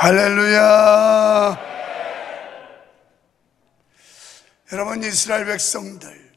할렐루야. 여러분 이스라엘 백성들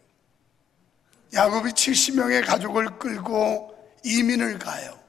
야곱이 70명의 가족을 끌고 이민을 가요.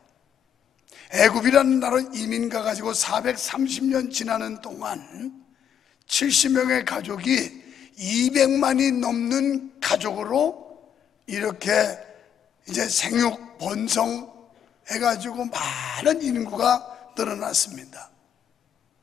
애굽이라는 나라는 이민 가 가지고 430년 지나는 동안 70명의 가족이 200만이 넘는 가족으로 이렇게 이제 생육 번성 해 가지고 많은 인구가 늘어났습니다.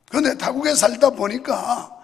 그런데 타국에 살다 보니까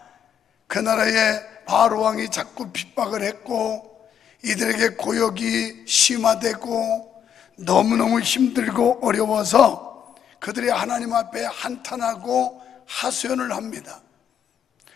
그 나라의 바로 왕이 자꾸 핍박을 했고 이들에게 고역이 심화되고 너무너무 힘들고 어려워서 그들이 하나님 앞에 한탄하고 하소연을 합니다.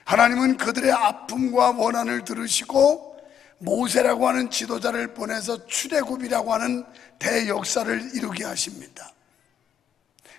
하나님은 그들의 아픔과 원한을 들으시고 모세라고 하는 지도자를 보내서 출애굽이라고 하는 대역사를 이루게 하십니다.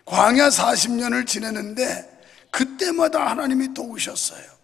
광야 40년을 지내는데 그때마다 하나님이 도우셨어요.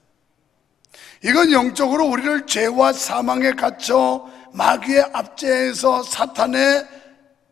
이건 영적으로 우리를 죄와 사망에 갇혀 마귀의 압제에서 사탄의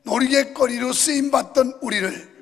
놀이개거리로 쓰임 받던 우리를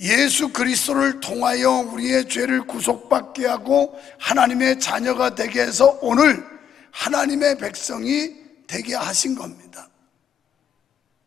예수 그리스도를 통하여 우리의 죄를 구속받게 하고 하나님의 자녀가 되게 해서 오늘 하나님의 백성이 되게 하신 겁니다.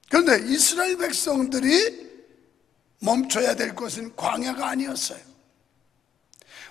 그런데 이스라엘 백성들이 멈춰야 될 것은 광야가 아니었어요.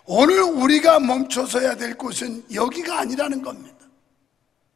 오늘 우리가 멈춰서야 될 곳은 여기가 아니라는 겁니다.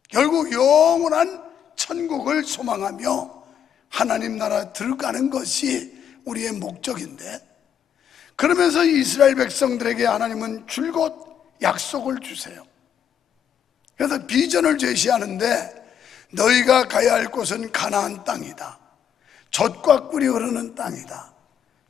결국 영원한 천국을 소망하며 하나님 나라 들어가는 것이 우리의 목적인데 그러면서 이스라엘 백성들에게 하나님은 줄곧 약속을 주세요. 그래서 비전을 제시하는데 너희가 가야 할 곳은 가나안 땅이다. 젖과 꿀이 흐르는 땅이다.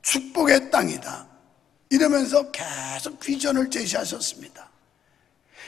축복의 땅이다. 이러면서 계속 비전을 제시하셨습니다.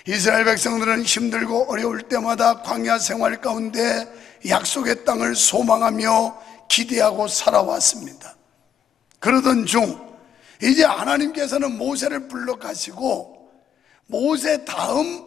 이스라엘 백성들은 힘들고 어려울 때마다 광야 생활 가운데 약속의 땅을 소망하며 기대하고 살아왔습니다. 그러던 중 이제 하나님께서는 모세를 불러 가시고 모세 다음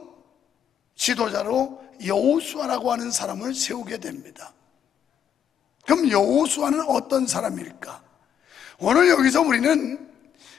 지도자로 여호수아라고 하는 사람을 세우게 됩니다. 그럼 여호수아는 어떤 사람일까? 오늘 여기서 우리는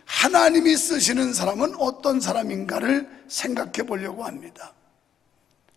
하나님이 쓰시는 사람은 어떤 사람인가를 생각해 보려고 합니다.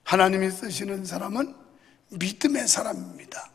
하나님이 쓰시는 사람은 믿음의 사람입니다.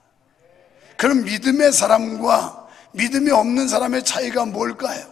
그럼 믿음의 사람과 믿음이 없는 사람의 차이가 뭘까요?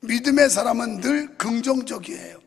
믿음의 사람은 늘 긍정적이에요.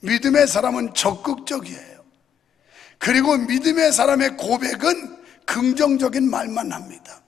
믿음의 사람은 적극적이에요. 그리고 믿음의 사람의 고백은 긍정적인 말만 합니다.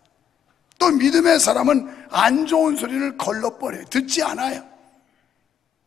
또 믿음의 사람은 안 좋은 소리를 걸러버려요. 듣지 않아요.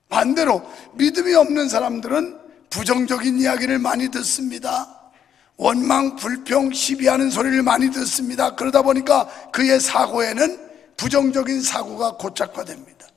반대로 믿음이 없는 사람들은 부정적인 이야기를 많이 듣습니다. 원망, 불평, 시비하는 소리를 많이 듣습니다. 그러다 보니까 그의 사고에는 부정적인 사고가 고착화됩니다.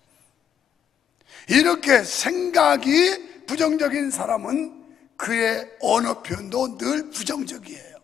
이렇게 생각이 부정적인 사람은 그의 언어 표현도 늘 부정적이에요.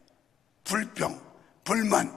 불평, 불만,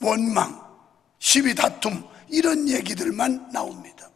원망, 시비 다툼 이런 얘기들만 나옵니다.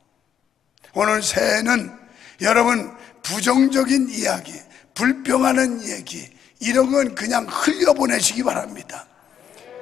오늘 새해는 여러분 부정적인 이야기, 불평하는 얘기 이런 건 그냥 흘려보내시기 바랍니다.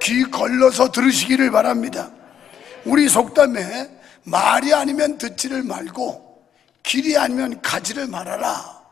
귀 걸러서 들으시기를 바랍니다. 우리 속담에 말이 아니면 듣지를 말고 길이 아니면 가지를 말아라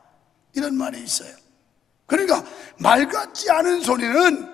이런 말이 있어요. 그러니까 말 같지 않은 소리는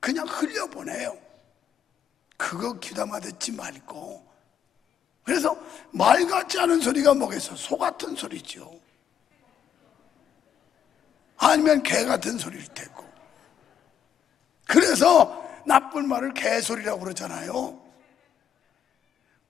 그냥 흘려보내요. 그거 귀담아 듣지 말고 그래서 말 같지 않은 소리가 뭐겠어? 소 같은 소리죠. 아니면 개 같은 소리일 테고. 그래서 나쁜 말을 개소리라고 그러잖아요.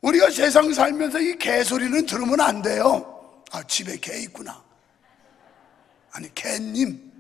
우리가 세상 살면서 이 개소리는 들으면 안 돼요. 아, 집에 개 있구나. 아니, 개님.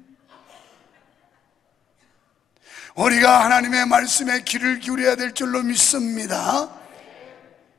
우리가 하나님의 말씀에 귀를 기울여야 될 줄로 믿습니다.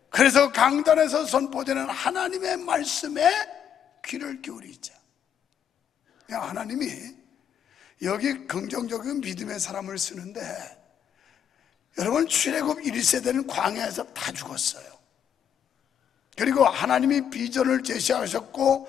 그래서 강단에서 선포되는 하나님의 말씀에 귀를 기울이자. 하나님이 여기 긍정적인 믿음의 사람을 쓰는데 여러분 출애굽 1세대는 광야에서 다 죽었어요. 그리고 하나님이 비전을 제시하셨고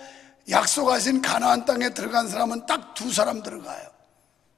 약속하신 가나안 땅에 들어간 사람은 딱 두 사람 들어가요.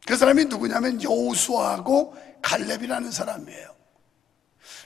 그 사람이 누구냐면 여호수아하고 갈렙이라는 사람이에요.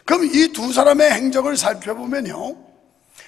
그럼 이 두 사람의 행적을 살펴보면요.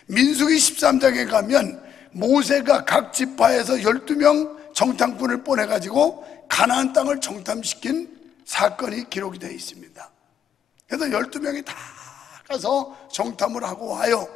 민수기 13장에 가면 모세가 각 지파에서 12명 정탐꾼을 보내 가지고 가나안 땅을 정탐시킨 사건이 기록이 되어 있습니다. 그래서 12명이 다 가서 정탐을 하고 와요.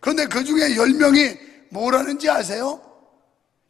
그런데 그 중에 10명이 뭐라는지 아세요?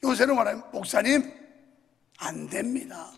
요새는 말하면 목사님 안 됩니다.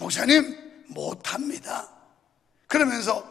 목사님 못합니다. 그러면서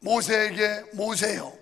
모세에게 모세요.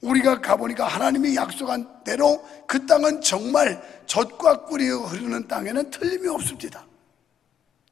우리가 가보니까 하나님이 약속한 대로 그 땅은 정말 젖과 꿀이 흐르는 땅에는 틀림이 없습니다.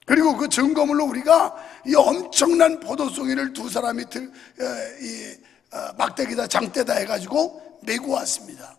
그리고 그 증거물로 우리가 이 엄청난 포도송이를 두 사람이 들, 어, 이 어, 막대기다 장대다 해가지고 메고 왔습니다.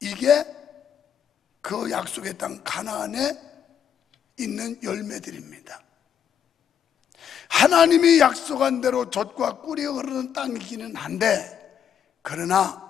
이게 그 약속의 땅 가나안에 있는 열매들입니다. 하나님이 약속한 대로 젖과 꿀이 흐르는 땅이기는 한데 그러나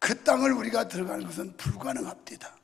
그 땅을 우리가 들어가는 것은 불가능합니다.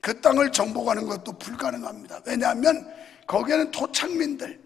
그 땅을 정복하는 것도 불가능합니다. 왜냐하면 거기에는 토착민들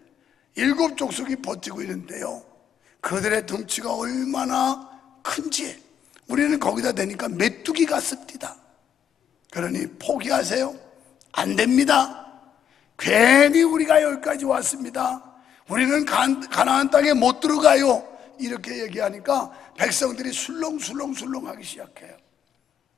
일곱 족속이 버티고 있는데요. 그들의 덩치가 얼마나 큰지 우리는 거기다 대니까 메뚜기 같습니다. 그러니 포기하세요. 안 됩니다. 괜히 우리가 여기까지 왔습니다. 우리는 가나안 땅에 못 들어가요. 이렇게 얘기하니까 백성들이 술렁술렁술렁 하기 시작해요.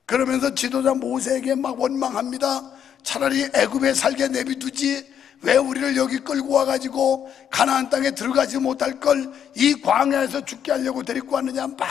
그러면서 지도자 모세에게 막 원망합니다. 차라리 애굽에 살게 내비두지 왜 우리를 여기 끌고 와가지고 가나안 땅에 들어가지 못할 걸 이 광야에서 죽게 하려고 데리고 왔느냐 막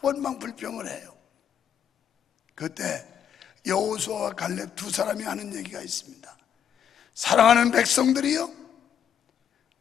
원망 불평을 해요. 그때 여호수아와 갈렙 두 사람이 하는 얘기가 있습니다. 사랑하는 백성들이요,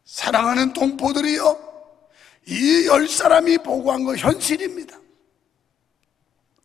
사랑하는 동포들이요, 이 열 사람이 보고한 거 현실입니다.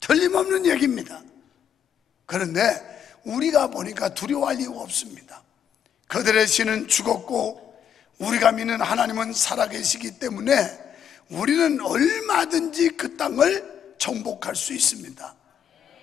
틀림없는 얘기입니다. 그런데 우리가 보니까 두려워할 이유가 없습니다. 그들의 신은 죽었고 우리가 믿는 하나님은 살아계시기 때문에 우리는 얼마든지 그 땅을 정복할 수 있습니다.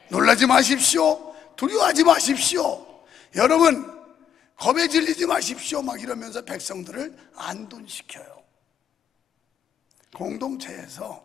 놀라지 마십시오. 두려워하지 마십시오. 여러분, 겁에 질리지 마십시오. 막 이러면서 백성들을 안돈시켜요. 공동체에서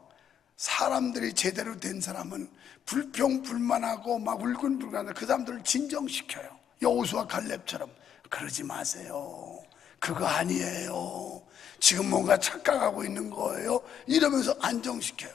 사람들이 제대로 된 사람은 불평불만하고 막 울근불근하는 그 사람들을 진정시켜요. 여호수와 갈렙처럼 그러지 마세요. 그거 아니에요. 지금 뭔가 착각하고 있는 거예요. 이러면서 안정시켜요.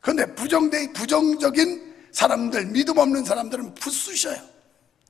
그런데 부정대 부정적인 사람들, 믿음 없는 사람들은 부수셔요.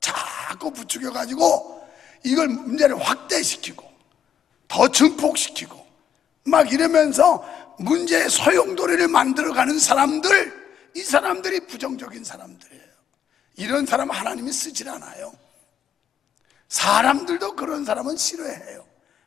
자꾸 부추겨 가지고 이걸 문제를 확대시키고 더 증폭시키고 막 이러면서 문제의 소용돌이를 만들어가는 사람들, 이 사람들이 부정적인 사람들이에요. 이런 사람 하나님이 쓰질 않아요. 사람들도 그런 사람은 싫어해요.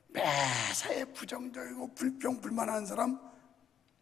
매사에 부정적이고 불평불만한 사람,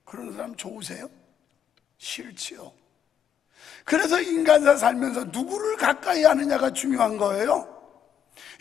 그런 사람 좋으세요? 싫지요. 그래서 인간사 살면서 누구를 가까이 하느냐가 중요한 거예요.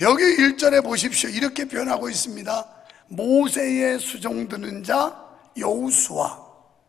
여기 1절에 보십시오. 이렇게 표현하고 있습니다. 모세의 수종드는 자 여우수아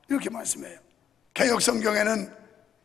이렇게 말씀해요. 개혁 성경에는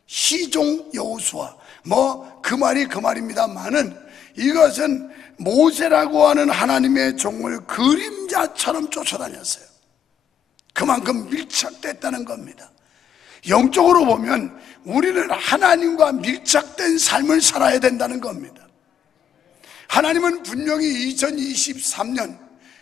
시종 여우수아 뭐 그 말이 그 말입니다만은 이것은 모세라고 하는 하나님의 종을 그림자처럼 쫓아다녔어요. 그만큼 밀착됐다는 겁니다. 영적으로 보면 우리는 하나님과 밀착된 삶을 살아야 된다는 겁니다. 하나님은 분명히 2023년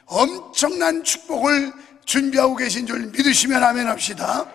엄청난 축복을 준비하고 계신 줄 믿으시면 아멘 합시다.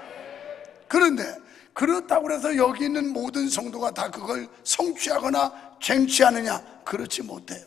그런데 그렇다고 해서 여기 있는 모든 성도가 다 그걸 성취하거나 쟁취하느냐? 그렇지 못해요.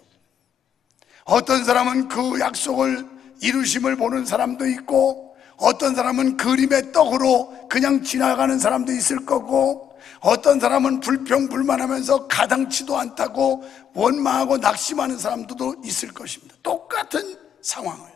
어떤 사람은 그 약속을 이루심을 보는 사람도 있고 어떤 사람은 그림의 떡으로 그냥 지나가는 사람도 있을 거고 어떤 사람은 불평불만하면서 가당치도 않다고 원망하고 낙심하는 사람들도 있을 것입니다. 똑같은 상황을.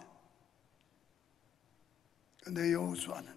근데 여호수아는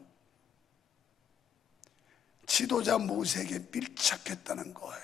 지도자 모세에게 밀착했다는 거예요.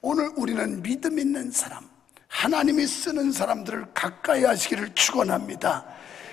오늘 우리는 믿음 있는 사람, 하나님이 쓰는 사람들을 가까이 하시기를 축원합니다.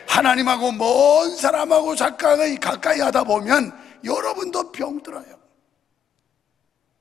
하나님하고 먼 사람하고 가까이 가까이 하다 보면 여러분도 병들어요.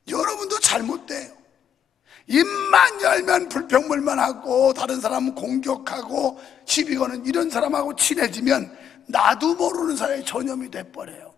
여러분도 잘못돼요. 입만 열면 불평불만 하고 다른 사람 공격하고 시비 거는 이런 사람하고 친해지면 나도 모르는 사이에 전염이 돼버려요.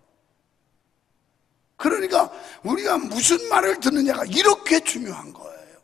그러니까 우리가 무슨 말을 듣느냐가 이렇게 중요한 거예요.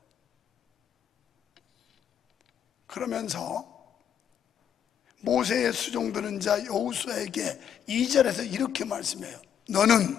그러면서 모세의 수종드는 자 여호수아에게 2절에서 이렇게 말씀해요. 너는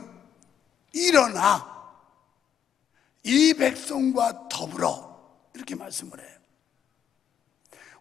일어나 이 백성과 더불어 이렇게 말씀을 해요.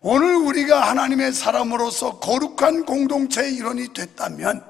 오늘 우리가 하나님의 사람으로서 거룩한 공동체의 일원이 됐다면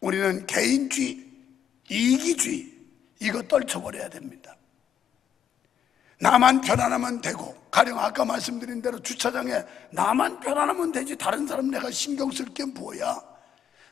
우리는 개인주의, 이기주의 이거 떨쳐버려야 됩니다. 나만 편안하면 되고 가령 아까 말씀드린 대로 주차장에 나만 편안하면 되지 다른 사람 내가 신경 쓸 게 뭐야?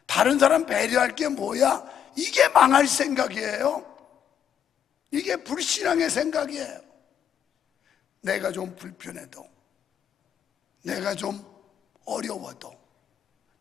다른 사람 배려할 게 뭐야? 이게 망할 생각이에요. 이게 불신앙의 생각이에요. 내가 좀 불편해도 내가 좀 어려워도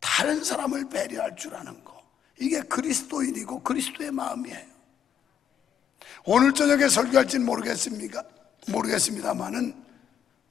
다른 사람을 배려할 줄 아는 거. 이게 그리스도인이고 그리스도의 마음이에요. 오늘 저녁에 설교할지는 모르겠습니까? 모르겠습니다만은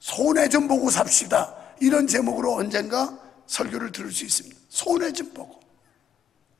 손해 좀 보고 삽시다. 이런 제목으로 언젠가 설교를 들을 수 있습니다. 손해 좀 보고.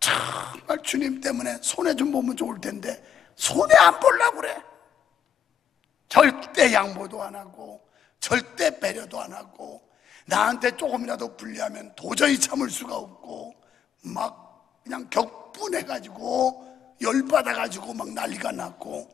정말 주님 때문에 손해 좀 보면 좋을 텐데 손해 안 보려고 그래. 절대 양보도 안 하고 절대 배려도 안 하고 나한테 조금이라도 불리하면 도저히 참을 수가 없고 막 그냥 격분해가지고 열받아가지고 막 난리가 났고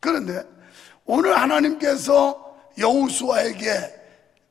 그런데 오늘 하나님께서 여우수아에게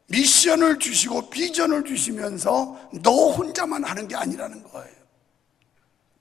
미션을 주시고 비전을 주시면서 너 혼자만 하는 게 아니라는 거예요.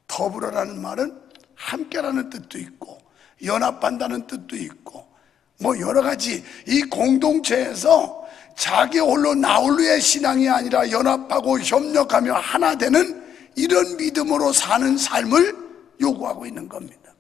더불어라는 말은 함께라는 뜻도 있고 연합한다는 뜻도 있고 뭐 여러 가지 이 공동체에서 자기 홀로 나홀로의 신앙이 아니라 연합하고 협력하며 하나 되는 이런 믿음으로 사는 삶을 요구하고 있는 겁니다.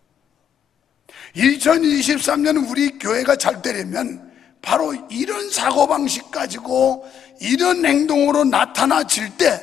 2023년 우리 교회가 잘 되려면 바로 이런 사고방식 가지고 이런 행동으로 나타나질 때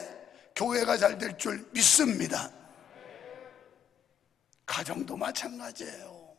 교회가 잘 될 줄 믿습니다. 가정도 마찬가지예요.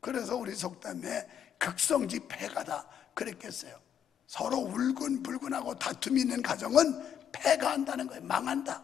그래서 우리 속담에 극성지 폐가다 그랬겠어요. 서로 울근불근하고 다툼이 있는 가정은 폐가 한다는 거예요. 망한다.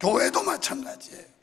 교회도 마찬가지예요.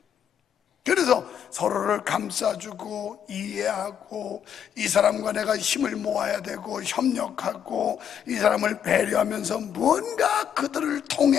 그래서 서로를 감싸주고 이해하고 이 사람과 내가 힘을 모아야 되고 협력하고 이 사람을 배려하면서 뭔가 그들을 통해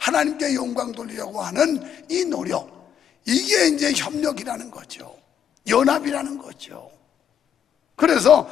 하나님께 영광 돌리려고 하는 이 노력 이게 이제 협력이라는 거죠. 연합이라는 거죠. 그래서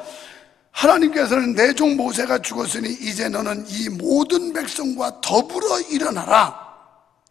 하나님께서는 내 종 모세가 죽었으니 이제 너는 이 모든 백성과 더불어 일어나라.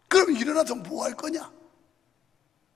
그럼 일어나서 뭐 할 거냐?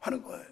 하는 거예요.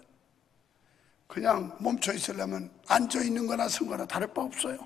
그냥 멈춰 있으려면 앉아 있는 거나 선 거나 다를 바 없어요.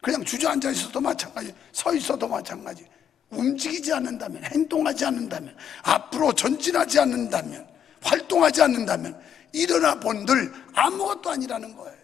그냥 주저앉아 있어도 마찬가지, 서 있어도 마찬가지. 움직이지 않는다면, 행동하지 않는다면, 앞으로 전진하지 않는다면, 활동하지 않는다면, 일어나 본들 아무것도 아니라는 거예요.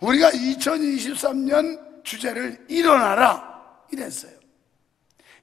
우리가 2023년 주제를 일어나라 이랬어요.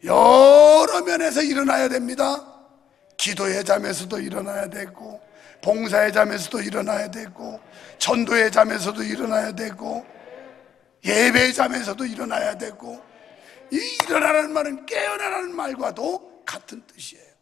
여러 면에서 일어나야 됩니다. 기도의 잠에서도 일어나야 되고, 봉사의 잠에서도 일어나야 되고, 전도의 잠에서도 일어나야 되고, 예배의 잠에서도 일어나야 되고, 이 일어나라는 말은 깨어나라는 말과도 같은 뜻이에요.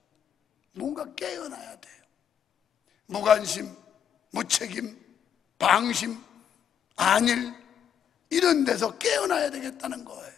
뭔가 깨어나야 돼요. 무관심, 무책임, 방심, 안일 이런 데서 깨어나야 되겠다는 거예요.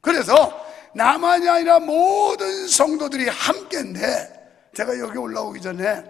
그래서 나만이 아니라 모든 성도들이 함께인데 제가 여기 올라오기 전에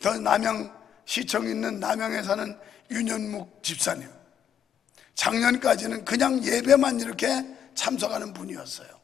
저 남양 시청 있는 남양에 사는 윤현묵 집사님 작년까지는 그냥 예배만 이렇게 참석하는 분이었어요.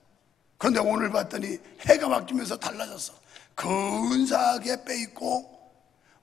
그런데 오늘 봤더니 해가 바뀌면서 달라졌어. 근사하게 빼있고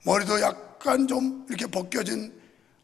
머리도 약간 좀 이렇게 벗겨진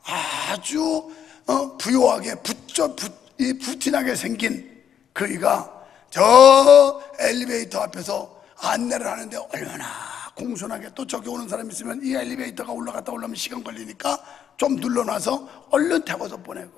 아주 어, 부요하게 붙져 붙, 이 부티나게 생긴 그이가 저 엘리베이터 앞에서 안내를 하는데 얼마나 공손하게 또 저기 오는 사람 있으면 이 엘리베이터가 올라갔다 올라오면 시간 걸리니까 좀 눌러놔서 얼른 태워서 보내고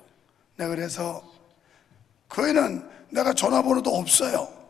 내가 그래서 그애는 내가 전화번호도 없어요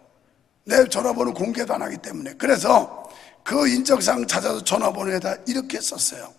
내 전화번호 공개도 안 하기 때문에 그래서 그 인적사항 찾아서 전화번호에다 이렇게 썼어요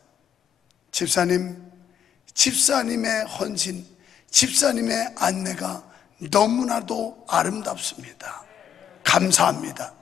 집사님 집사님의 헌신 집사님의 안내가 너무나도 아름답습니다 감사합니다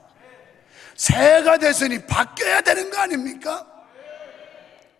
새가 됐으니 바뀌어야 되는 거 아닙니까?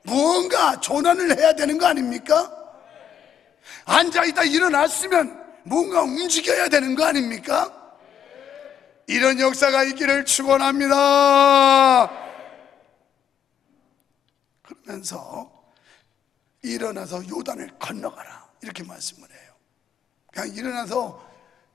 무언가 전환을 해야 되는 거 아닙니까? 앉아있다 일어났으면 뭔가 움직여야 되는 거 아닙니까? 이런 역사가 있기를 축원합니다. 그러면서 일어나서 요단을 건너가라 이렇게 말씀을 해요. 그냥 일어나서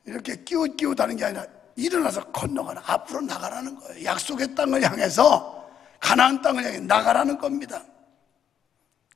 이렇게 끼웃끼웃 하는 게 아니라 일어나서 건너가라 앞으로 나가라는 거예요. 약속의 땅을 향해서 가나안 땅을 향해 나가라는 겁니다.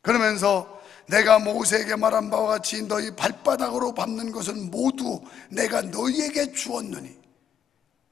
그러면서 내가 모세에게 말한 바와 같이 너희 발바닥으로 밟는 것은 모두 내가 너희에게 주었느니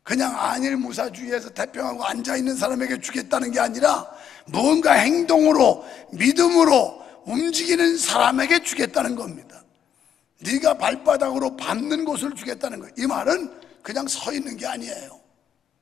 그냥 안일 무사주의에서 태평하고 앉아 있는 사람에게 주겠다는 게 아니라 뭔가 행동으로 믿음으로 움직이는 사람에게 주겠다는 겁니다. 네가 발바닥으로 밟는 곳을 주겠다는 거예요. 이 말은 그냥 서 있는 게 아니에요.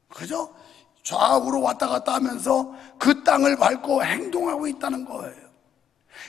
그죠? 좌우로 왔다 갔다 하면서 그 땅을 밟고 행동하고 있다는 거예요.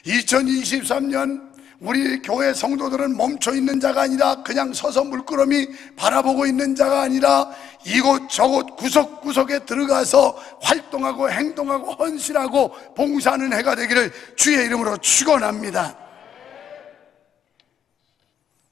2023년 우리 교회 성도들은 멈춰 있는 자가 아니라 그냥 서서 물끄러미 바라보고 있는 자가 아니라 이곳저곳 구석구석에 들어가서 활동하고 행동하고 헌신하고 봉사하는 해가 되기를 주의 이름으로 축원합니다.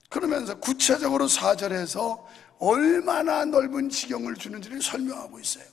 그러면서 구체적으로 사절에서 얼마나 넓은 지경을 주는지를 설명하고 있어요.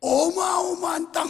어마어마한 땅,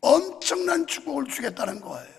엄청난 축복을 주겠다는 거예요.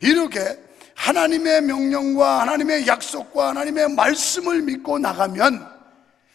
이렇게 하나님의 명령과 하나님의 약속과 하나님의 말씀을 믿고 나가면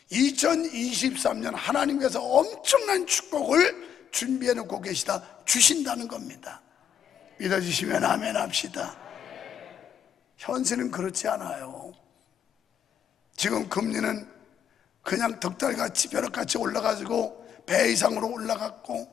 2023년 하나님께서 엄청난 축복을 준비해 놓고 계시다 주신다는 겁니다. 믿어주시면 아멘 합시다. 현실은 그렇지 않아요. 지금 금리는 그냥 덕달같이 벼락같이 올라가지고 배 이상으로 올라갔고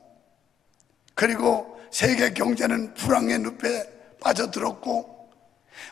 그리고 세계 경제는 불황의 늪에 빠져들었고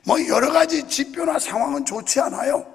뭐 여러 가지 지표나 상황은 좋지 않아요.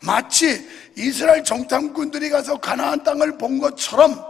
마치 이스라엘 정탐꾼들이 가서 가나안 땅을 본 것처럼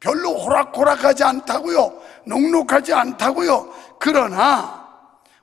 별로 호락호락하지 않다고요. 녹록하지 않다고요. 그러나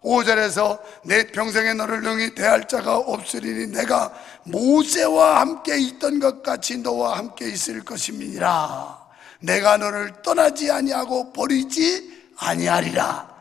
5절에서 내 평생에 너를 능히 대할 자가 없으리니 내가 모세와 함께 있던 것 같이 너와 함께 있을 것임이니라. 내가 너를 떠나지 아니하고 버리지 아니하리라.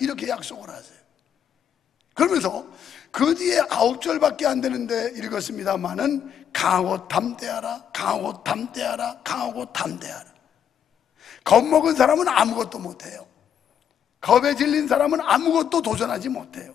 이렇게 약속을 하세요. 그러면서 그 뒤에 아홉 절밖에 안 되는데 읽었습니다만은 강하고 담대하라, 강하고 담대하라, 강하고 담대하라. 겁먹은 사람은 아무것도 못해요. 겁에 질린 사람은 아무것도 도전하지 못해요.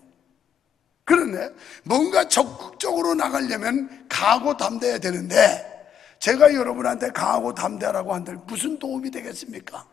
그런데 뭔가 적극적으로 나가려면 강하고 담대해야 되는데 제가 여러분한테 강하고 담대하라고 한들 무슨 도움이 되겠습니까?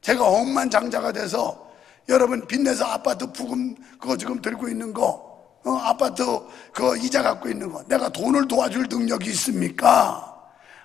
제가 억만장자가 돼서 여러분 빚내서 아파트 부금 그거 지금 들고 있는 거 어, 아파트 그 이자 갖고 있는 거 내가 돈을 도와줄 능력이 있습니까?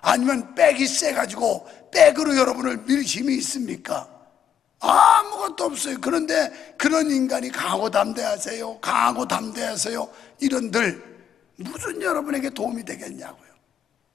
아니면 백이 세가지고 백으로 여러분을 밀 힘이 있습니까? 아무것도 없어요. 그런데 그런 인간이 강하고 담대하세요. 강하고 담대하세요. 이런들 무슨 여러분에게 도움이 되겠냐고요.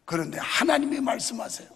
그런데 하나님이 말씀하세요.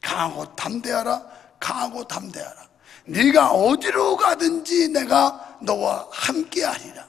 강하고 담대하라. 강하고 담대하라. 네가 어디로 가든지 내가 너와 함께하리라.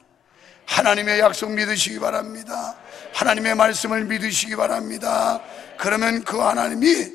하나님의 약속 믿으시기 바랍니다. 하나님의 말씀을 믿으시기 바랍니다. 그러면 그 하나님이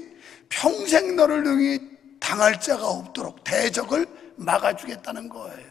평생 너를 능히 당할 자가 없도록 대적을 막아주겠다는 거예요.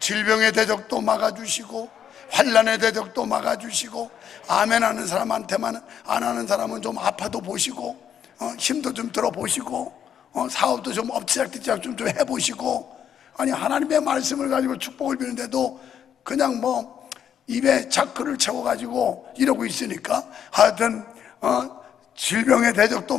질병의 대적도 막아주시고 환란의 대적도 막아주시고 아멘 하는 사람한테만 안 하는 사람은 좀 아파도 보시고 어, 힘도 좀 들어보시고 어, 사업도 좀 엎치락뒤치락 좀, 좀 해보시고 아니 하나님의 말씀을 가지고 축복을 비는데도 그냥 뭐 입에 자크를 채워가지고 이러고 있으니까 하여튼 어, 질병의 대적도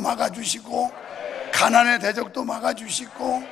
막아주시고 가난의 대적도 막아주시고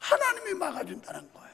하나님이 막아준다는 거예요.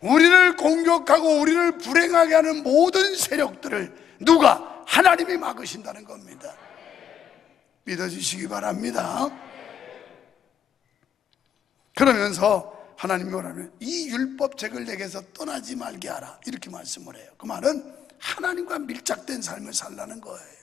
우리를 공격하고 우리를 불행하게 하는 모든 세력들을 누가? 하나님이 막으신다는 겁니다. 믿어주시기 바랍니다. 그러면서 하나님이 뭐라면 이 율법책을 내게서 떠나지 말게 하라 이렇게 말씀을 해요. 그 말은 하나님과 밀착된 삶을 살라는 거예요.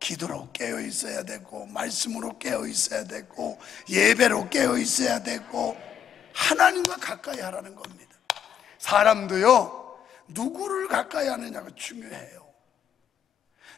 기도로 깨어 있어야 되고 말씀으로 깨어 있어야 되고 예배로 깨어 있어야 되고 하나님과 가까이 하라는 겁니다. 사람도요 누구를 가까이 하느냐가 중요해요.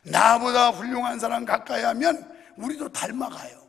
나보다 훌륭한 사람 가까이 하면 우리도 닮아가요.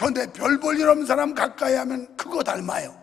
그런데 별 볼 일 없는 사람 가까이 하면 그거 닮아요.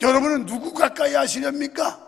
여러분은 누구 가까이 하시렵니까?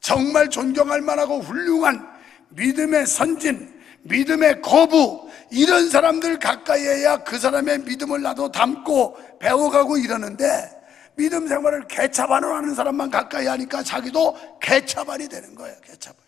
정말 존경할 만하고 훌륭한 믿음의 선진, 믿음의 거부, 이런 사람들 가까이 해야 그 사람의 믿음을 나도 담고 배워가고 이러는데 믿음 생활을 개차반으로 하는 사람만 가까이 하니까 자기도 개차반이 되는 거예요, 개차반.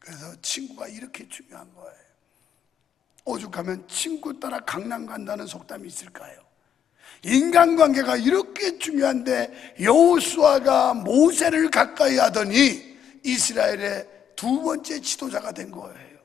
그래서 친구가 이렇게 중요한 거예요. 오죽하면 친구 따라 강남 간다는 속담이 있을까요? 인간관계가 이렇게 중요한데 여호수아가 모세를 가까이 하더니 이스라엘의 두 번째 지도자가 된 거예요.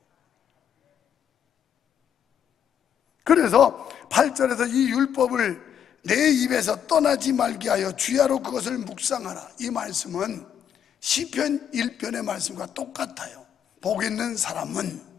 그래서 8절에서 이 율법을 내 입에서 떠나지 말게 하여 주야로 그것을 묵상하라. 이 말씀은 시편 1편의 말씀과 똑같아요. 복 있는 사람은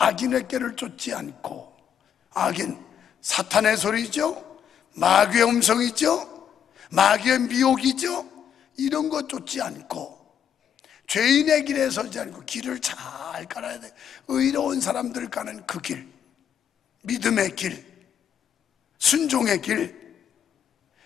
악인의 깨를 쫓지 않고 악인 사탄의 소리죠. 마귀의 음성이죠. 마귀의 미혹이죠. 이런 거 쫓지 않고 죄인의 길에 서지 않고 길을 잘 깔아야 돼. 의로운 사람들 가는 그 길, 믿음의 길, 순종의 길.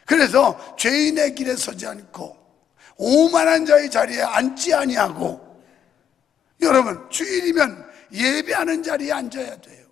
그래서 죄인의 길에 서지 않고 오만한 자의 자리에 앉지 아니하고 여러분 주일이면 예배하는 자리에 앉아야 돼요.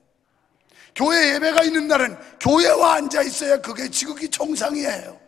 교회 예배가 있는 날은 교회와 앉아 있어야 그게 지극히 정상이에요.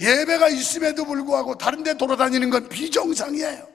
예배가 있음에도 불구하고 다른 데 돌아다니는 건 비정상이에요.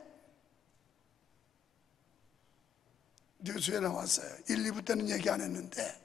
뉴스에 나왔어요. 1, 2부 때는 얘기 안 했는데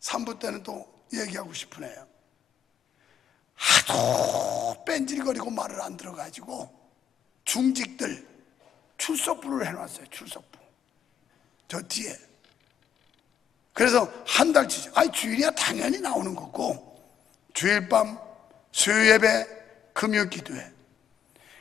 3부 때는 또 얘기하고 싶으네요. 하도 뺀질거리고 말을 안 들어가지고 중직들 출석부를 해놨어요. 출석부. 저 뒤에. 그래서 한 달치, 아니 주일이야 당연히 나오는 거고 주일 밤 수요 예배 금요 기도회.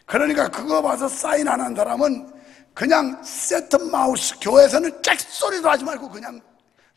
그러니까 그거 봐서 사인 안 한 사람은 그냥 세트 마우스 교회에서는 잭소리도 하지 말고 그냥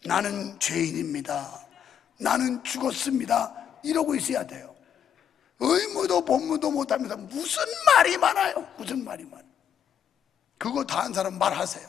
나는 죄인입니다. 나는 죽었습니다. 이러고 있어야 돼요. 의무도 본무도 못하면서 무슨 말이 많아요. 무슨 말이 많아. 그거 다 한 사람 말하세요.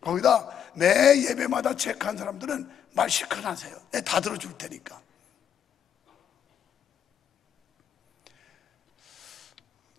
거기다 매 예배마다 체크한 사람들은 말 실컷 하세요. 네, 다 들어줄 테니까.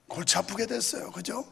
골치 아프게 됐어요. 그죠?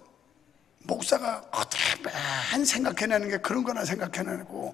목사가 맨 생각해내는 게 그런 거나 생각해내고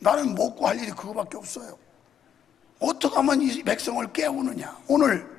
나는 먹고 할 일이 그거밖에 없어요. 어떻게 하면 이 백성을 깨우느냐? 오늘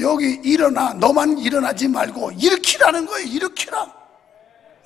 여기 일어나, 너만 일어나지 말고 일으키라는 거예요. 일으키라.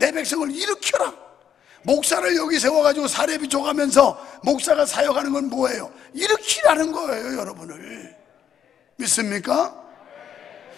내 백성을 일으켜라. 목사를 여기 세워가지고 사례비 줘가면서 목사가 사역하는 건 뭐예요? 일으키라는 거예요, 여러분을. 믿습니까?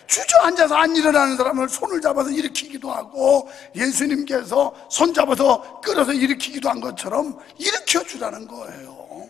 주저앉아서 안 일어나는 사람을 손을 잡아서 일으키기도 하고 예수님께서 손 잡아서 끌어서 일으키기도 한 것처럼 일으켜 주라는 거예요.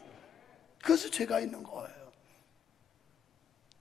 그래서 제가 있는 거예요.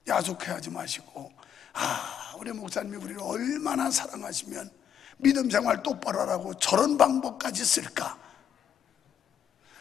야속해하지 마시고 아 우리 목사님이 우리를 얼마나 사랑하시면 믿음 생활 똑바로 하라고 저런 방법까지 쓸까?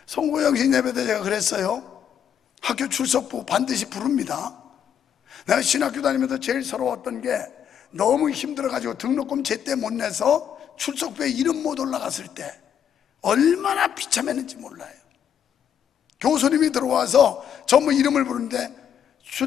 송구영신 예배 때 제가 그랬어요. 학교 출석부 반드시 부릅니다. 내가 신학교 다니면서 제일 서러웠던 게 너무 힘들어가지고 등록금 제때 못 내서 출석부에 이름 못 올라갔을 때 얼마나 비참했는지 몰라요. 교수님이 들어와서 전부 이름을 부르는데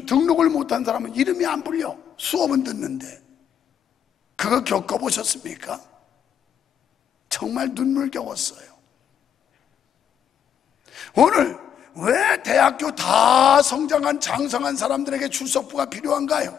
등록을 못한 사람은 이름이 안 불려. 수업은 듣는데. 그거 겪어보셨습니까? 정말 눈물겨웠어요. 오늘 왜 대학교 다 성장한 장성한 사람들에게 출석부가 필요한가요?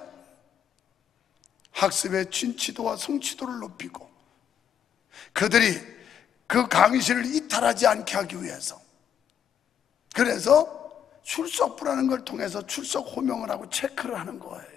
학습의 진치도와 성취도를 높이고 그들이 그 강의실을 이탈하지 않게 하기 위해서 그래서 출석부라는 걸 통해서 출석 호명을 하고 체크를 하는 거예요.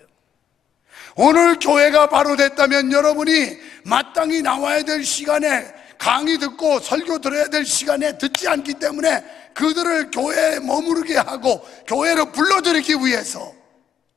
오늘 교회가 바로 됐다면 여러분이 마땅히 나와야 될 시간에 강의 듣고 설교 들어야 될 시간에 듣지 않기 때문에 그들을 교회에 머무르게 하고 교회로 불러들이기 위해서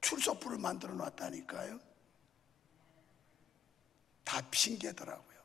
출석부를 만들어 놨다니까요. 다 핑계더라고요.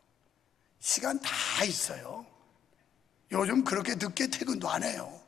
시간 다 있어요. 요즘 그렇게 늦게 퇴근도 안 해요.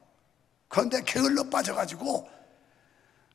그런데 게을러 빠져가지고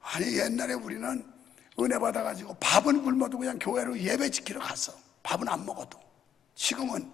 아니 옛날에 우리는 은혜 받아가지고 밥은 굶어도 그냥 교회로 예배 지키러 갔어 밥은 안 먹어도 지금은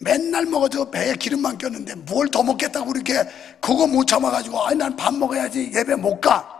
맨날 먹어도 배에 기름만 꼈는데 뭘 더 먹겠다고 그렇게 그거 못 참아가지고 아니 난 밥 먹어야지 예배 못 가.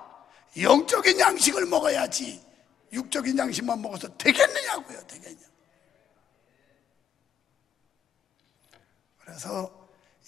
영적인 양식을 먹어야지 육적인 양식만 먹어서 되겠느냐고요 되겠냐. 그래서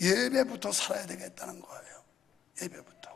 예배부터 살아야 되겠다는 거예요. 예배부터.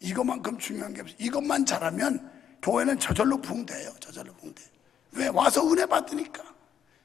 이것만큼 중요한 게 없어요. 이것만 잘하면 교회는 저절로 붕대요. 저절로 붕대. 왜? 와서 은혜 받으니까.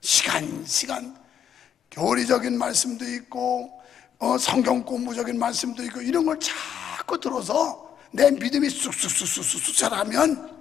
시간, 시간. 교리적인 말씀도 있고, 어, 성경 공부적인 말씀도 있고, 이런 걸 자꾸 들어서 내 믿음이 쑥쑥쑥쑥쑥 자라면,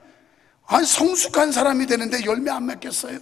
한 성숙한 사람이 되는데 열매 안 맺겠어요?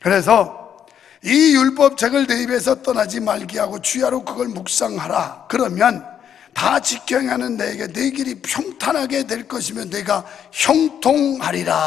그래서 이 율법책을 내 입에서 떠나지 말게 하고 주야로 그걸 묵상하라. 그러면 다 지켜하는 내게 내 길이 평탄하게 될 것이며 내가 형통하리라.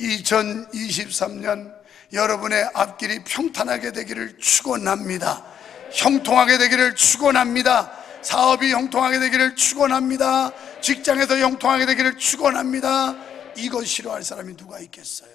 2023년 여러분의 앞길이 평탄하게 되기를 축원합니다. 형통하게 되기를 축원합니다. 사업이 형통하게 되기를 축원합니다. 직장에서 형통하게 되기를 축원합니다. 이거 싫어할 사람이 누가 있겠어요?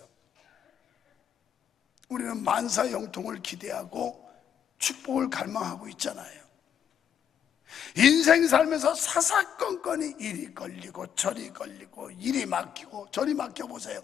우리는 만사 형통을 기대하고 축복을 갈망하고 있잖아요. 인생 살면서 사사건건이 이리 걸리고 저리 걸리고 이리 막히고 저리 막혀 보세요.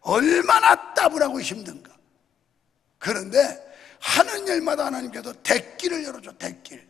얼마나 따분하고 힘든가. 그런데 하는 일마다 하나님께서 대길을 열어줘 대길.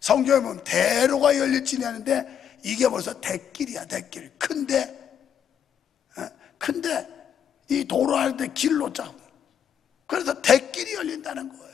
성경에 보면 대로가 열릴지니 하는데 이게 벌써 대길이야 대길. 큰데 어? 근데 이 도로 할 때 길로 짜고 그래서 대길이 열린다는 거예요.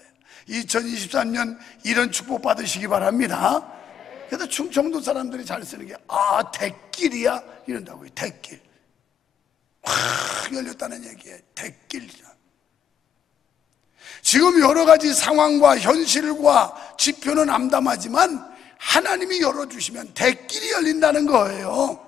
2023년 이런 축복 받으시기 바랍니다. 그래서 충청도 사람들이 잘 쓰는 게, 아, 대길이야? 이런다고요. 대길. 확 열렸다는 얘기예요. 대길이야. 지금 여러 가지 상황과 현실과 지표는 암담하지만 하나님이 열어주시면 대길이 열린다는 거예요.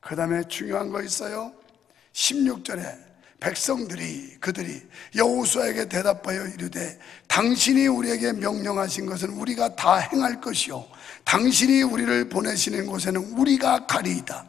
그 다음에 중요한 거 있어요. 16절에 백성들이 그들이 여호수아에게 대답하여 이르되 당신이 우리에게 명령하신 것은 우리가 다 행할 것이요 당신이 우리를 보내시는 곳에는 우리가 가리이다.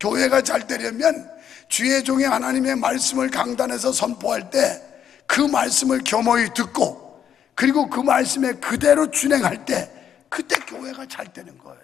교회가 잘 되려면 주의 종의 하나님의 말씀을 강단에서 선포할 때 그 말씀을 겸허히 듣고 그리고 그 말씀에 그대로 준행할 때 그때 교회가 잘 되는 거예요.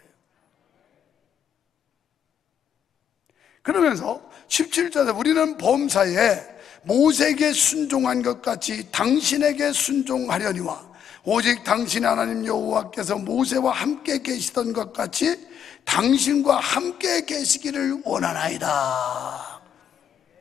그러면서 17절에 우리는 범사에 모세에게 순종한 것 같이 당신에게 순종하려니와 오직 당신 하나님 여호와께서 모세와 함께 계시던 것 같이 당신과 함께 계시기를 원하나이다.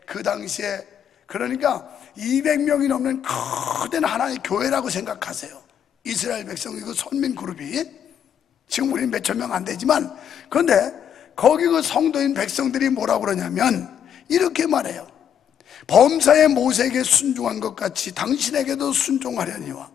그 당시에 그러니까 200명이 넘는 거된 하나의 교회라고 생각하세요. 이스라엘 백성 이그 선민 그룹이 지금 우리 몇천 명 안 되지만 그런데 거기 그 성도인 백성들이 뭐라고 그러냐면 이렇게 말해요. 범사의 모세에게 순종한 것 같이 당신에게도 순종하려니와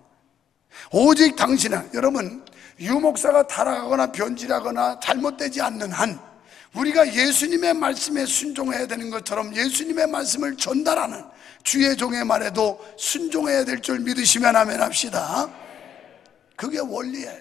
오직 당신은 여러분 유목사가 타락하거나 변질하거나 잘못되지 않는 한 우리가 예수님의 말씀에 순종해야 되는 것처럼 예수님의 말씀을 전달하는 주의 종의 말에도 순종해야 될 줄 믿으시면 하면 합시다. 그게 원리예요.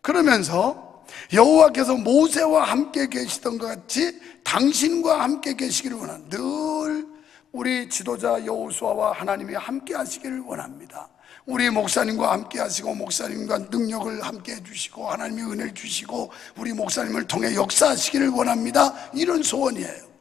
그러면서 여호와께서 모세와 함께 계시던 것 같이 당신과 함께 계시기를 원한 늘 우리 지도자 여호수아와 하나님이 함께 하시기를 원합니다. 우리 목사님과 함께 하시고 목사님과 능력을 함께 해주시고 하나님의 은혜를 주시고 우리 목사님을 통해 역사하시기를 원합니다. 이런 소원이에요.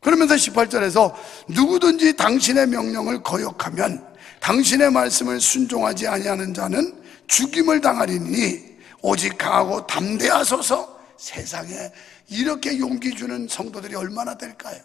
그러면서 18절에서 누구든지 당신의 명령을 거역하면 당신의 말씀을 순종하지 아니하는 자는 죽임을 당하리니 오직 강하고 담대하소서 세상에 이렇게 용기 주는 성도들이 얼마나 될까요?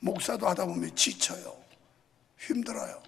목사도 하다 보면 지쳐요. 힘들어요.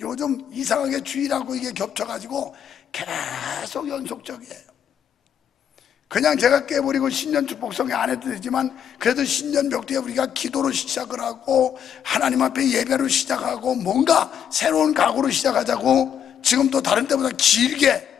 요즘 이상하게 주일하고 이게 겹쳐가지고 계속 연속적이에요. 그냥 제가 깨버리고 신년 축복성에 안 해도 되지만 그래도 신년 벽두에 우리가 기도로 시작을 하고 하나님 앞에 예배로 시작하고 뭔가 새로운 각오로 시작하자고 지금 또 다른 때보다 길게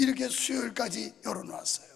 이렇게 수요일까지 열어놓았어요.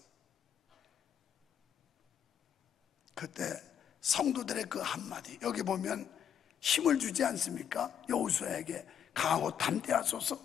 그때 성도들의 그 한마디 여기 보면 힘을 주지 않습니까? 여호수아에게 강하고 담대하소서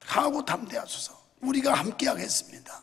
강하고 담대하소서 우리가 함께 하겠습니다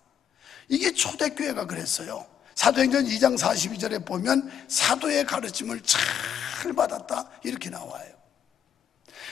이게 초대교회가 그랬어요 사도행전 2장 42절에 보면 사도의 가르침을 잘 받았다 이렇게 나와요.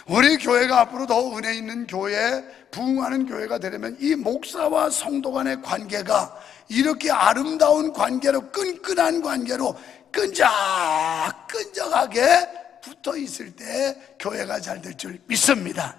우리 교회가 앞으로 더 은혜 있는 교회, 부흥하는 교회가 되려면 이 목사와 성도 간의 관계가 이렇게 아름다운 관계로 끈끈한 관계로 끈적끈적하게 붙어 있을 때 교회가 잘 될 줄 믿습니다.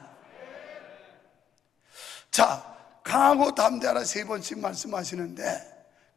자, 강하고 담대하라 세 번씩 말씀하시는데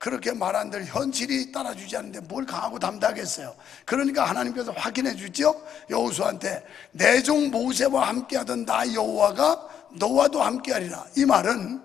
그렇게 말한들 현실이 따라주지 않는데 뭘 강하고 담대하겠어요. 그러니까 하나님께서 확인해 주죠. 여호수한테 내 종 모세와 함께하던 나 여호와가 너와도 함께하리라. 이 말은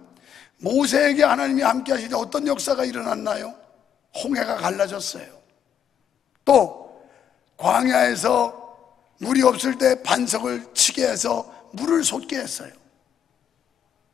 모세에게 하나님이 함께하실 때 어떤 역사가 일어났나요? 홍해가 갈라졌어요. 또 광야에서 물이 없을 때 반석을 치게 해서 물을 솟게 했어요.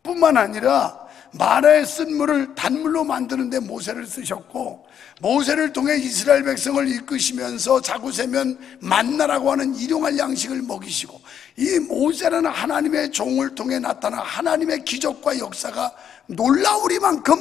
뿐만 아니라 마라에 쓴 물을 단물로 만드는데 모세를 쓰셨고 모세를 통해 이스라엘 백성을 이끄시면서 자구세면 만나라고 하는 일용할 양식을 먹이시고 이 모세라는 하나님의 종을 통해 나타난 하나님의 기적과 역사가 놀라우리만큼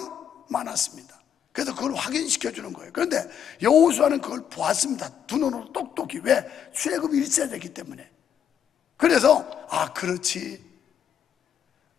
많았습니다. 그래서 그걸 확인시켜 주는 거예요. 그런데 여호수아는 그걸 보았습니다. 두 눈으로 똑똑히 왜 일어야 되기 때문에. 그래서 아 그렇지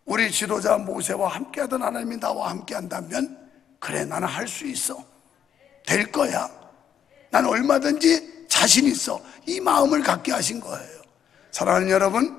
우리 지도자 모세와 함께하던 하나님이 나와 함께한다면 그래 나는 할 수 있어. 될 거야. 나는 얼마든지 자신 있어. 이 마음을 갖게 하신 거예요. 사랑하는 여러분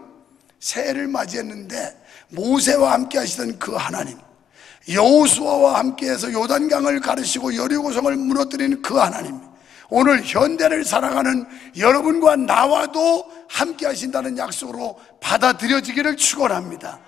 새해를 맞이했는데 모세와 함께 하시던 그 하나님 여호수아와 함께해서 요단강을 가르시고 여리고성을 무너뜨리는 그 하나님 오늘 현대를 살아가는 여러분과 나와도 함께 하신다는 약속으로 받아들여지기를 축원합니다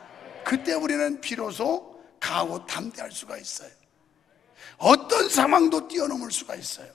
그때 우리는 비로소 강하고 담대할 수가 있어요. 어떤 상황도 뛰어넘을 수가 있어요.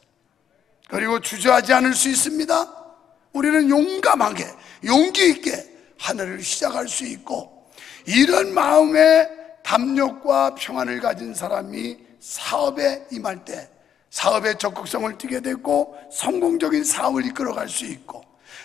그리고 주저하지 않을 수 있습니다. 우리는 용감하게, 용기 있게 하늘을 시작할 수 있고, 이런 마음의 담력과 평안을 가진 사람이 사업에 임할 때 사업의 적극성을 띠게 되고 성공적인 사업을 이끌어갈 수 있고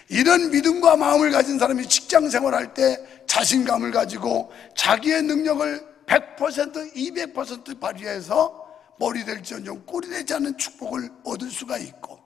이런 믿음과 마음을 가진 사람이 직장 생활할 때 자신감을 가지고 자기의 능력을 100% 200% 발휘해서 머리 될지언정 꼴이 되지 않는 축복을 얻을 수가 있고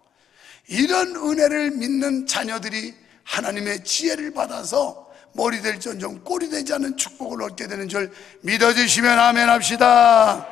이런 은혜를 믿는 자녀들이 하나님의 지혜를 받아서 머리 될지언정 꼴이 되지 않는 축복을 얻게 되는 줄 믿어주시면 아멘 합시다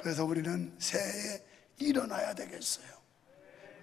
그래서 우리는 새해에 일어나야 되겠어요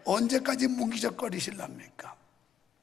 언제까지 무기적거리실랍니까?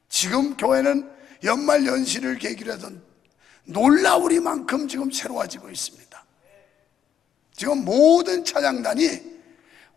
지금 교회는 연말 연시를 계기로 해서 놀라우리만큼 지금 새로워지고 있습니다. 지금 모든 찬양단이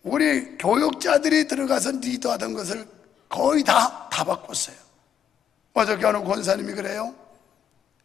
우리 교육자들이 들어가서 리더하던 것을 거의 다, 다 바꿨어요. 어저께 어느 권사님이 그래요.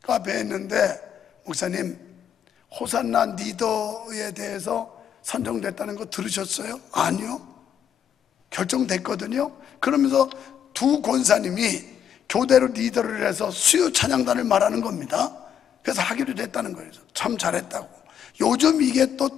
카페에 있는데, 목사님, 호산나 리더에 대해서 선정됐다는 거 들으셨어요? 아니요. 결정됐거든요. 그러면서 두 권사님이 교대로 리더를 해서 수요 찬양단을 말하는 겁니다. 그래서 하기로 됐다는 거예요. 참 잘했다고. 요즘 이게 또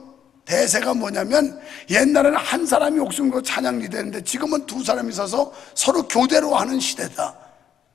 대세가 뭐냐면 옛날에는 한 사람이 옥순 거 찬양 리더였는데 지금은 두 사람이 있어서 서로 교대로 하는 시대다.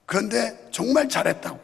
그런데 정말 잘했다고.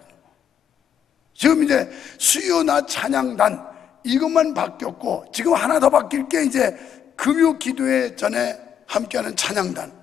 지금 이제 수요나 찬양단 이것만 바뀌었고 지금 하나 더 바뀔 게 이제 금요 기도회 전에 함께하는 찬양단.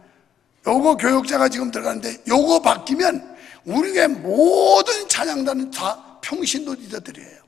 요거 교육자가 지금 들어가는데 요거 바뀌면 우리의 모든 찬양단은 다 평신도 리더들이에요.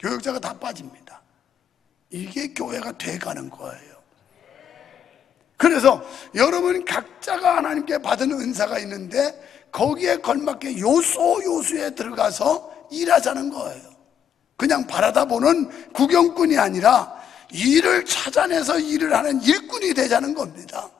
교육자가 다 빠집니다. 이게 교회가 돼가는 거예요. 그래서 여러분 각자가 하나님께 받은 은사가 있는데 거기에 걸맞게 요소 요소에 들어가서 일하자는 거예요. 그냥 바라다 보는 구경꾼이 아니라 일을 찾아내서 일을 하는 일꾼이 되자는 겁니다.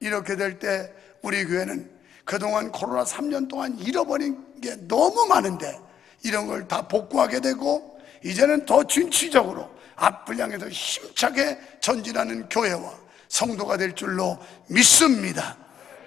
이렇게 될 때 우리 교회는 그동안 코로나 3년 동안 잃어버린 게 너무 많은데 이런 걸 다 복구하게 되고 이제는 더 진취적으로 앞을 향해서 힘차게 전진하는 교회와 성도가 될 줄로 믿습니다.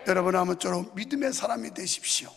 여러분 아무쪼록 믿음의 사람이 되십시오.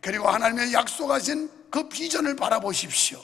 그리고 하나님의 약속하신 그 비전을 바라보십시오.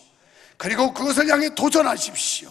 그리고 그것을 향해 도전하십시오.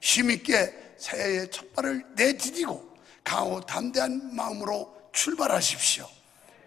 힘있게 새해의 첫 발을 내디디고 강하고 담대한 마음으로 출발하십시오.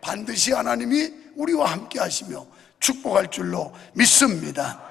반드시 하나님이 우리와 함께 하시며 축복할 줄로 믿습니다.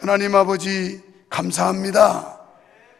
하나님 아버지, 감사합니다.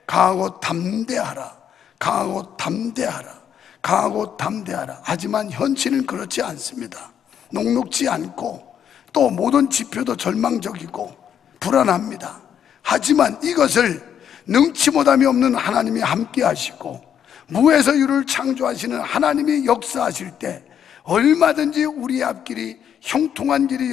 강하고 담대하라. 강하고 담대하라. 강하고 담대하라. 하지만 현실은 그렇지 않습니다. 녹록지 않고 또 모든 지표도 절망적이고 불안합니다. 하지만 이것을 능치 못함이 없는 하나님이 함께 하시고 무에서 유를 창조하시는 하나님이 역사하실 때 얼마든지 우리 앞길이 형통한 길이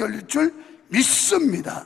열릴 줄 믿습니다.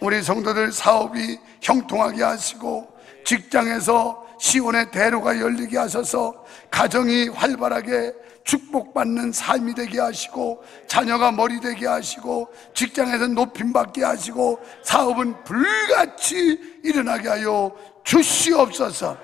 우리 성도들 사업이 형통하게 하시고 직장에서 시온의 대로가 열리게 하셔서 가정이 활발하게 축복받는 삶이 되게 하시고 자녀가 머리 되게 하시고 직장에서 높임 받게 하시고 사업은 불같이 일어나게 하여 주시옵소서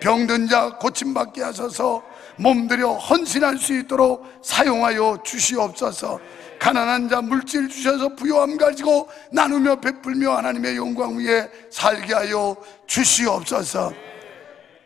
병든 자 고침 받게 하셔서. 몸들여 헌신할 수 있도록 사용하여 주시옵소서. 가난한 자 물질 주셔서 부요함 가지고 나누며 베풀며 하나님의 영광 위에 살게 하여 주시옵소서.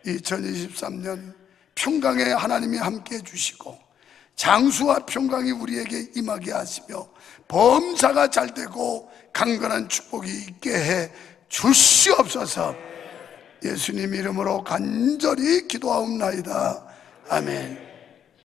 2023년 평강에 하나님이 함께 해주시고 장수와 평강이 우리에게 임하게 하시며 범사가 잘 되고 강건한 축복이 있게 해 주시옵소서 예수님 이름으로 간절히 기도하옵나이다. 아멘